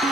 She's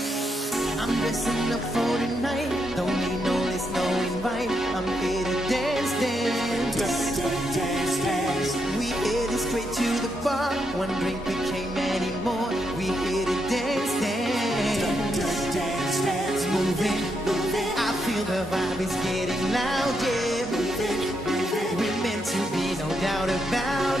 I'm dressing up for tonight. Don't need no list, no invite. I'm here to dance, dance, dance, dance, dance. We headed straight to the bar. One drink became many more. We here to dance, dance, dance, dance, dance. Moving, moving. I feel the vibe is getting loud, yeah. Moving, moving. We're meant to be, no doubt about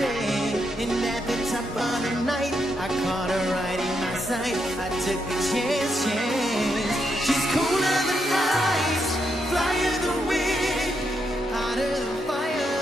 it. And at the top of the night, I caught her right I took a chance, chance. She's cooler than ice Flyer than wind Hotter than fire.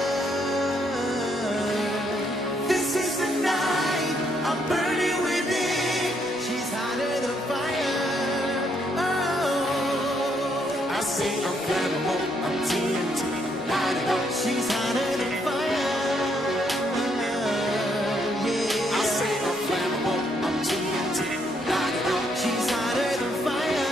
This is the night I'm burning within. She's hotter than fire. Oh. I say I'm flammable I'm TNT Light it up. She's hotter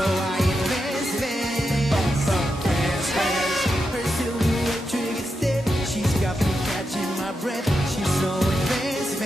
So I advance, advance, advance. Her silhouette she's got me catching my breath. She's so advanced.